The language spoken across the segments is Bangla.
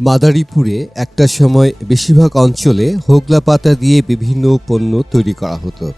মাদারীপুরে একটা সময় বেশিরভাগ অঞ্চলে হোগলা পাতা দিয়ে বিভিন্ন পণ্য তৈরি করা হতো।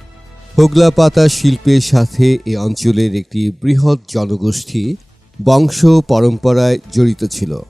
হোগলা পাতা শিল্পের সাথে এই অঞ্চলের একটি বৃহৎ জনগোষ্ঠী বংশ পরম্পরায় জড়িত ছিল।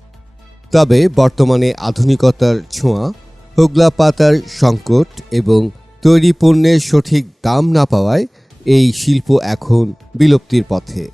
তবে বর্তমানে আধুনিকতার ছোঁয়া, হোগলা পাতার সংকট এবং তৈরি পণ্যের সঠিক দাম না পাওয়ায় এই শিল্প এখন বিলুপ্তির পথে।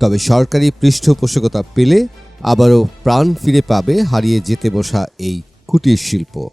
তবে সরকারি পৃষ্ঠপোষকতা পেলে আবারও প্রাণ ফিরে পাবে হারিয়ে যেতে বসা এই কুটির শিল্প।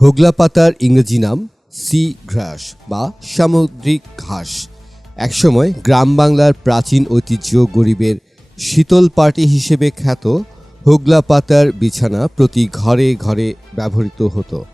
হোগলা পাতার ইংরেজি নাম সি ঘ্রাস বা সামুদ্রিক ঘাস। একসময় গ্রাম বাংলার প্রাচীন ঐতিহ্য গরিবের শীতল পার্টি হিসেবে খ্যাত হোগলা পাতার বিছানা প্রতি ঘরে ঘরে ব্যবহৃত হতো।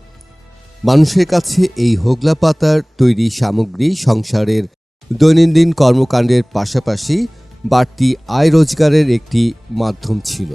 মানুষের কাছে এই হোগলা পাতার তৈরি সামগ্রী সংসারের দৈনন্দিন কর্মকাণ্ডের পাশাপাশি বাড়তি আয় রোজগারের একটি মাধ্যম ছিল।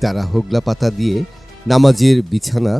তারা হোগলা পাতা দিয়ে নামাজের বিছানা,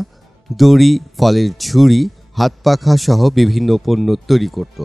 দড়ি, ফলের ঝুড়ি, হাত পাখা সহ বিভিন্ন পণ্য তৈরি করত।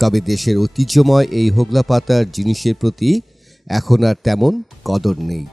তবে দেশের ঐতিহ্যময় এই হোগলা পাতার জিনিসের প্রতি এখন আর তেমন কদর নেই।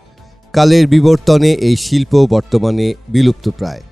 কালের বিবর্তনে এই শিল্প বর্তমানে বিলুপ্তপ্রায়।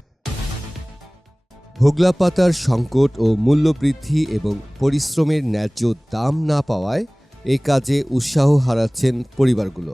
হোগলা পাতার সংকট ও মূল্যবৃদ্ধি এবং পরিশ্রমের ন্যায্য দাম না পাওয়ায় এই কাজে উৎসাহ হারাচ্ছেন পরিবারগুলো।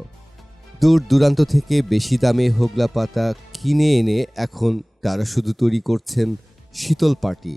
দূর দূরান্ত থেকে বেশি দামে হোগলা পাতা কিনে এনে এখন তারা শুধু তৈরি করছেন শীতল পার্টি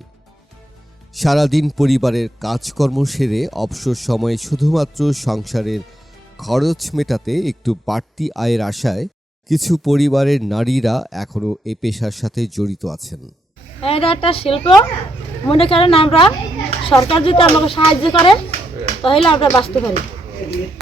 সারাদিন পরিবারের কাজকর্ম সেরে অবসর সময়ে শুধুমাত্র সংসারের খরচ মেটাতে একটু বাড়তি আয়ের আশায় কিছু পরিবারের নারীরা এখনও এ পেশার সাথে জড়িত আছেন। এটা একটা শিল্প মনে করেন আমরা সরকার যদি আমাকে সাহায্য করে তাহলে আমরা বাঁচতে পারি।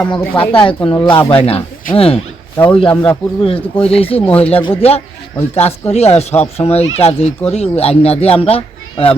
আমাকে পাতায় কোনো লাভ হয় না হ্যাঁ? তা ওই আমরা পূর্ব কই রয়েছি মহিলা দিয়া ওই কাজ করি আর সব সময় এই কাজই করি ওই আইনা দিয়ে আমরা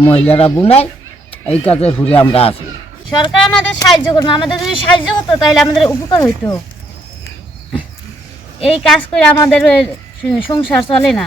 মহিলারা বুনাই এই কাজের ঘুরে আমরা আছি সরকার আমাদের সাহায্য করবে আমাদের যদি সাহায্য করতো তাহলে আমাদের উপকার হইতো। এই কাজ করে আমাদের সংসার চলে না।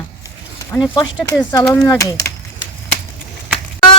অনেক কষ্টতে চালান লাগে।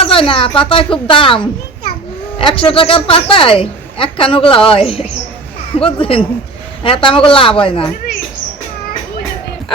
পাওয়া যায় না, পাতায় খুব দাম। একশো টাকার পাতায় একখান ওগুলো হয়। বুঝলেন? এত আমাকে লাভ হয় না।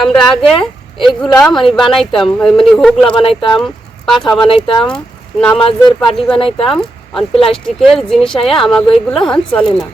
আমরা আগে এইগুলা মানে বানাইতাম মানে হোগলা বানাইতাম, পাখা বানাইতাম, নামাজের পাটি বানাইতাম প্লাস্টিকের জিনিস আয়া আমাকে এইগুলো হন চলে না।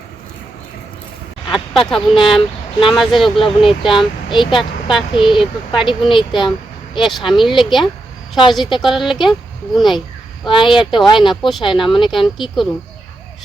হাত পাখা বুনাম নামাজের ওগুলা বুনাইতাম, এই পাখ- পাড়ি বুনাইতাম। এ স্বামীর লেগে, সহযোগিতা করার লেগে বুনাই। এতে হয় না পোষায় না। মনে করেন কী করুম?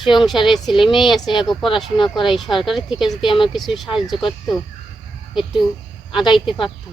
সংসারে ছেলে মেয়ে আছে এখন পড়াশোনা করাই। সরকারের থেকে যদি আমার কিছু সাহায্য করতো একটু আগাইতে পারতাম।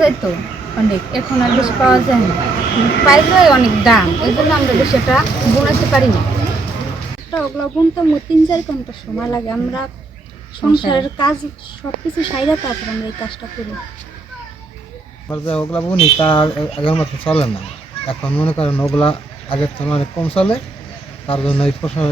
যাইতো অনেক। এখন আর বেশি পাওয়া যায় না। পাইলে অনেক দাম। এই জন্য আমরা বেশি এটা বোনাতে পারি না। ওগুলো বুনতে তিন চার ঘণ্টা সময় লাগে। আমরা সংসারের কাজ সব কিছু সাইরা তারপর আমরা এই কাজটা করি। বলতে ওগুলা বুনি তার আগের মতো চলে না। এখন মনে করেন ওগুলা আগের অনেক কম চলে তার জন্য এই প্রশ্নের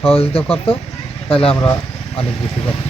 সহযোগিতা করতো তাহলে আমরা অনেক বেশি করতাম।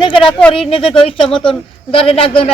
নিজেরা করি নিজেকে ইচ্ছা মতন। ধরেন একজন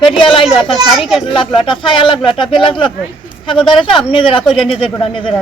ফেরিয়া লাইলো একটা শাড়ি কেটে লাগল একটা ছায়া লাগল একটা বেলাজ লাগল। ঠাকুর ধরে সব নিজেরা করে নিজের করে নিজেরা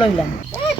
লইলাম।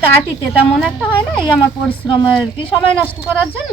কাটিতে তেমন একটা হয় না এই আমার পরিশ্রমের কি সময় নষ্ট করার জন্য?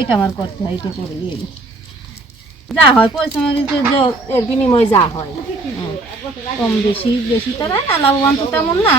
এটা আমার করতে হয় এটা করি। যা হয়, পরিশ্রমের যে এর বিনিময়ে যা হয়। কম বেশি বেশি তো না, লাভবান তো তেমন না।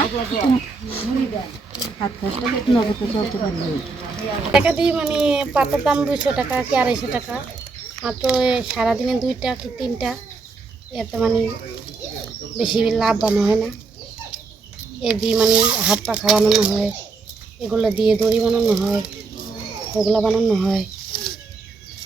টাকা দিয়ে মানে পাতার দাম দুইশো টাকা কি আড়াইশো টাকা? মাত্র সারাদিনে দুইটা কি তিনটা? এতে মানে বেশি লাভবান হয় না। এ দিয়ে মানে হাত পাখা বানানো হয়, এগুলো দিয়ে দড়ি বানানো হয়, ওগুলো বানানো হয়।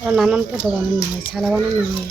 আরও নানান পদ বানানো হয় ছালা বানানো হয়।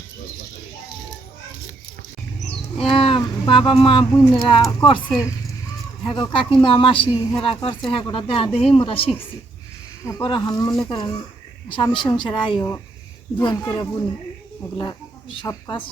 বাবা মা বোনেরা করছে। হ্যাঁ কাকিমা মাসি হেরা করছে হ্যাঁ ওটা দেহা দেহেই মোরা শিখছি। তারপরে হন মনে করেন স্বামী সংসার আইও দুয়ান করে বুনি ওগুলা সব কাজ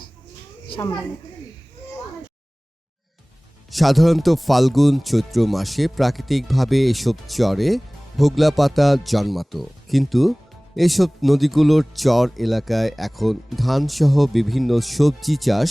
সামলাই সাধারণত ফাল্গুন চৈত্র মাসে প্রাকৃতিকভাবে এসব চরে ভোগলা পাতা জন্মাত। কিন্তু এসব নদীগুলোর চর এলাকায় এখন ধানসহ বিভিন্ন সবজি চাষ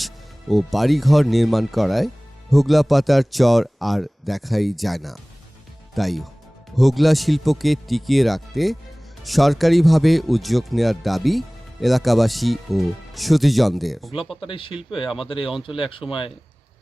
ও বাড়িঘর নির্মাণ করায় হোগলা পাতার চর আর দেখাই যায় না। তাই হোগলা শিল্পকে টিকিয়ে রাখতে সরকারিভাবে উদ্যোগ নেওয়ার দাবি এলাকাবাসী ও সুধীজনদের হোগলা পাতার এই শিল্পে আমাদের এই অঞ্চলে একসময়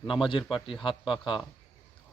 নামাজের পাটি, হাত পাখা,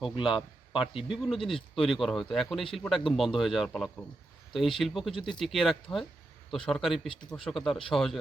হোগলা পাটি, বিভিন্ন জিনিস তৈরি করা হতো। এখন এই শিল্পটা একদম বন্ধ হয়ে যাওয়ার পালাক্রম। তো এই শিল্পকে যদি টিকিয়ে রাখতে হয় তো সরকারি পৃষ্ঠপোষকতার সহজ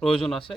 প্রয়োজন আছে।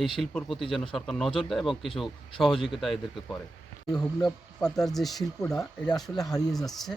এই শিল্পর প্রতি যেন সরকার নজর দেয় এবং কিছু সহযোগিতা এদেরকে করে। এই হোগলা পাতার যে শিল্পটা এটা আসলে হারিয়ে যাচ্ছে।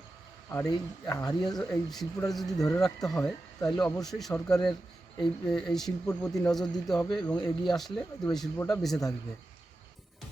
আর এই হারিয়ে এই শিল্পটা যদি ধরে রাখতে হয় তাহলে অবশ্যই সরকারের এই এই শিল্পর প্রতি নজর দিতে হবে এবং এগিয়ে আসলে হয়তো এই শিল্পটা বেঁচে থাকবে।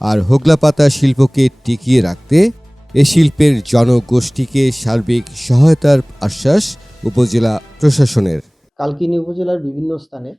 আর হোগলা পাতা শিল্পকে টিকিয়ে রাখতে এ শিল্পের জনগোষ্ঠীকে সার্বিক সহায়তার আশ্বাস উপজেলা প্রশাসনের। কালকিনি উপজেলার বিভিন্ন স্থানে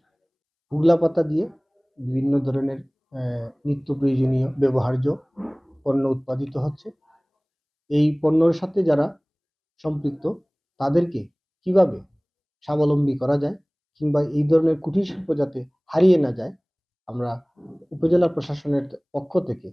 হুগলা পাতা দিয়ে বিভিন্ন ধরনের নিত্য প্রয়োজনীয় ব্যবহার্য পণ্য উৎপাদিত হচ্ছে। এই পণ্যর সাথে যারা সম্পৃক্ত, তাদেরকে কীভাবে স্বাবলম্বী করা যায় কিংবা এই ধরনের কুটির শিল্প যাতে হারিয়ে না যায়, আমরা উপজেলা প্রশাসনের পক্ষ থেকে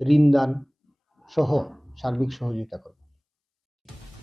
ঋণদান সহ সার্বিক সহযোগিতা করব।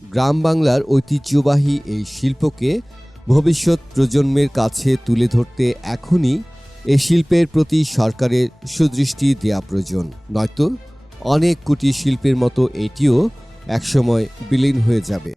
গ্রাম বাংলার ঐতিহ্যবাহী এই শিল্পকে ভবিষ্যৎ প্রজন্মের কাছে তুলে ধরতে এখনই এ শিল্পের প্রতি সরকারের সুদৃষ্টি দেয়া প্রয়োজন। নয়তো অনেক কুটির শিল্পের মতো এটিও একসময় বিলীন হয়ে যাবে।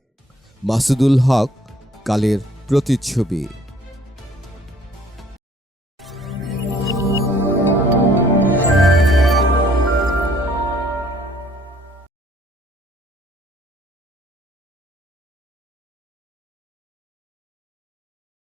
মাসুদুল হক, কালের প্রতিচ্ছবি।